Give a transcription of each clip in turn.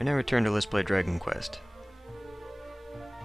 We now return to Let's Play Dragon Quest.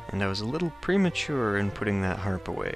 And I was a little premature in putting that harp away.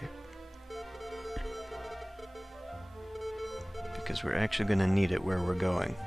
Because we're actually going to need it where we're going.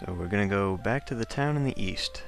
So we're gonna go back to the town in the east.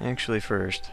Actually first,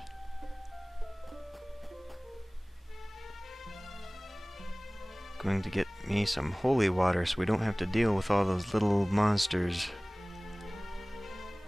going to get me some holy water so we don't have to deal with all those little monsters.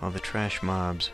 All the trash mobs.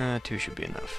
Uh, two should be enough.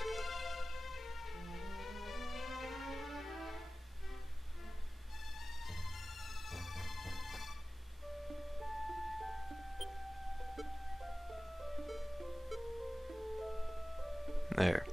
There.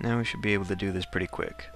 Now we should be able to do this pretty quick.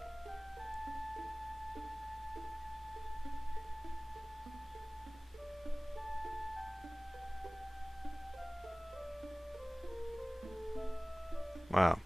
Wow.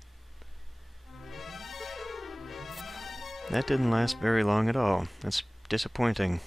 That didn't last very long at all. That's disappointing.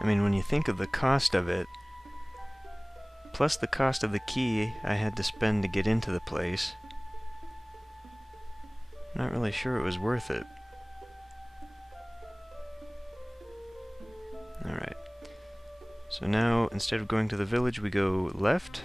I mean, when you think of the cost of it, plus the cost of the key I had to spend to get into the place, I'm not really sure it was worth it. So now, instead of going to the village, we go left.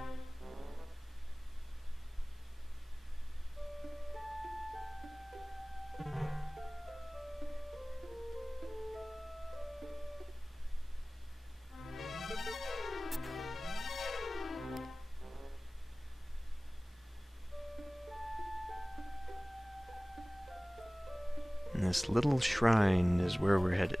And this little shrine is where we're headed.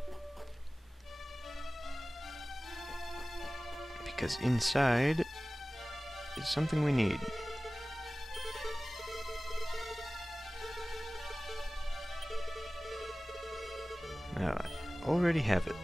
Because inside is something we need. Now, I already have it.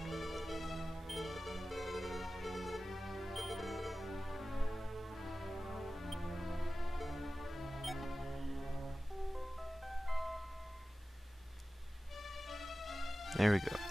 There we go.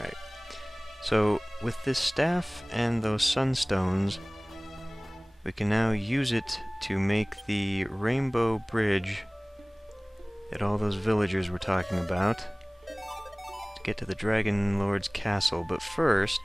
Right. So, with this staff and those sunstones, we can now use it to make the rainbow bridge that all those villagers were talking about to get to the Dragon Lord's castle. But first,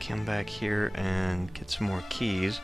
come back here and get some more keys.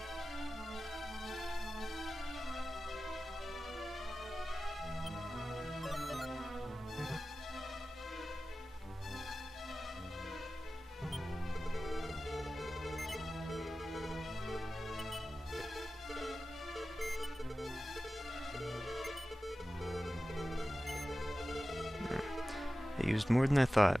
Used more than I thought.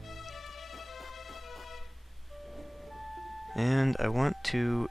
And I want to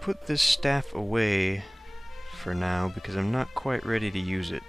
put this staff away for now because I'm not quite ready to use it.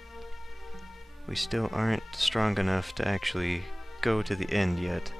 We still aren't strong enough to actually go to the end yet.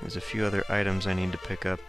There's a few other items I need to pick up.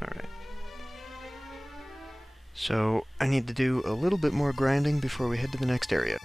Alright. So, I need to do a little bit more grinding before we head to the next area.